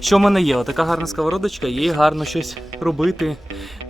Що в мене є? Отака гарна сковородочка, їй гарно щось робити,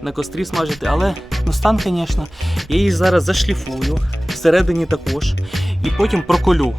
на кострі смажити, але ну стан, звісно, я її зараз зашліфую, всередині також, і потім проколю.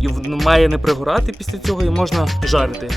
І ну, має не пригорати після цього і можна жарити.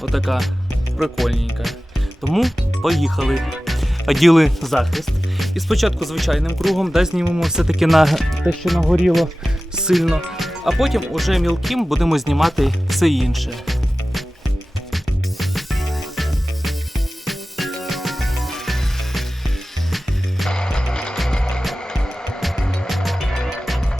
Отака прикольненька. Тому поїхали. Оділи захист. І спочатку звичайним кругом, да, знімемо все-таки на те, що нагоріло сильно. А потім уже мілким будемо знімати все інше.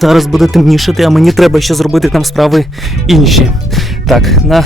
Зараз буде темнішати, а мені треба ще зробити там справи інші. Так, на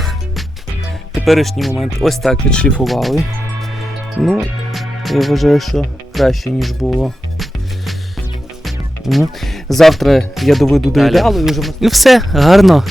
теперішній момент ось так відшліфували. Ну, я вважаю, що краще, ніж було. Завтра я доведу до ідеалу і вже. Ну все, гарно.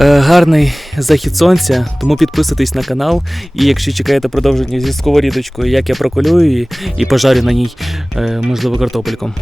Е, Гарний захід сонця, тому підписуйтесь на канал. І якщо чекаєте продовження зі сковорідочкою, як я проколю її і пожарю на ній, е, можливо, картопельком.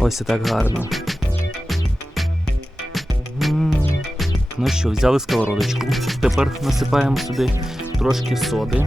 Ось і так гарно. Ну що, взяли сковородочку. Тепер насипаємо сюди трошки соди.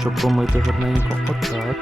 Щоб помити гарненько. Отак.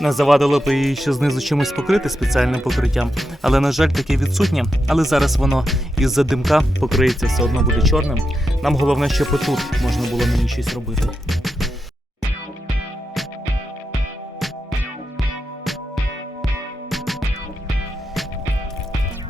Не завадило б її ще знизу чимось покрити спеціальним покриттям, але на жаль таке відсутнє. Але зараз воно із-за димка покриється, все одно буде чорним. Нам головне, щоб отут можна було ній щось робити.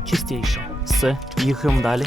Чистіше. Все, їхаємо далі.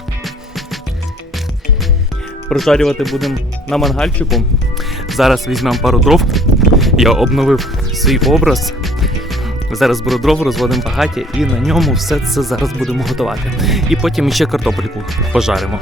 Прожарювати будемо на мангальчику. Зараз візьмемо пару дров. Я обновив свій образ. Зараз беру дров, розводимо багаття і на ньому все це зараз будемо готувати. І потім ще картопельку пожаримо.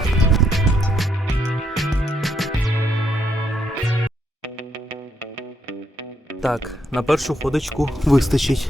Так, на першу ходочку вистачить.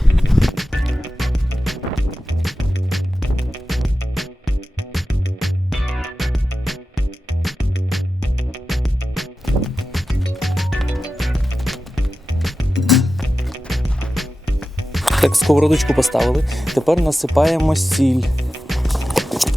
Так, сковородочку поставили. Тепер насипаємо сіль.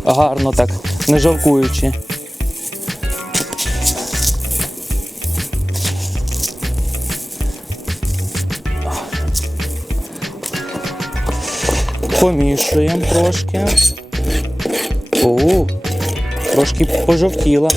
Гарно так, не жалкуючи. Помішуємо трошки. О, трошки пожовтіла.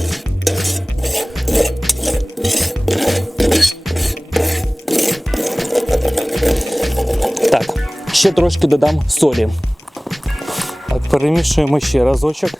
Ще трошки додам солі. Перемішуємо ще разочок.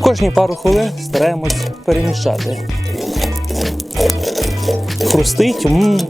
Кожні пару хвилин стараємось перемішати. Хрустить. м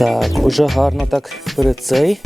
Так, уже гарно так перед цей.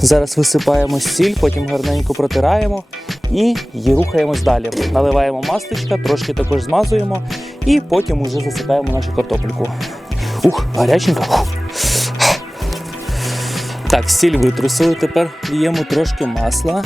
Зараз висипаємо сіль, потім гарненько протираємо і рухаємось далі. Наливаємо масличка, трошки також змазуємо і потім уже засипаємо нашу картопельку. Ух, гаряченька. Так, сіль витрусили, тепер ліємо трошки масла.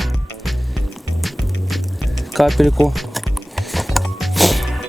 Капельку.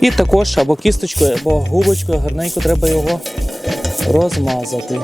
І також або кісточкою, або губочкою гарненько треба його розмазати.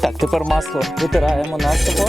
Так, тепер масло витираємо насухо.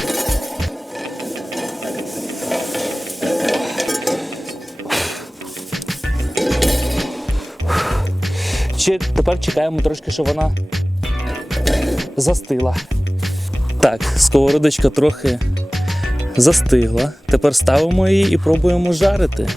Ще тепер чекаємо трошки, щоб вона застила. Так, сковородочка трохи застигла. Тепер ставимо її і пробуємо жарити.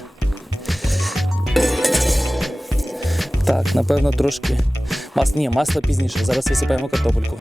Так, напевно, трошки. Мас... Ні, масло пізніше. Зараз висипаємо картопельку.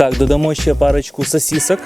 Так, додамо ще парочку сосісок.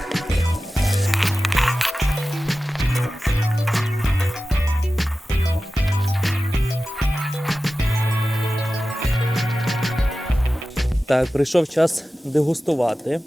Так, прийшов час дегустувати.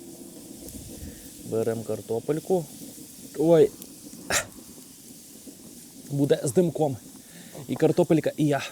Беремо картопельку. Ой. Буде з димком. І картопелька, і я.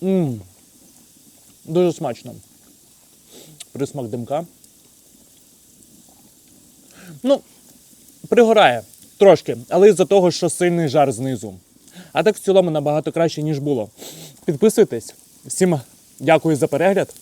Мм. Дуже смачно. Присмак димка. Ну, пригорає трошки, але із-за того, що сильний жар знизу. А так в цілому набагато краще, ніж було. Підписуйтесь. Всім дякую за перегляд.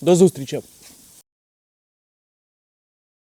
До зустрічі!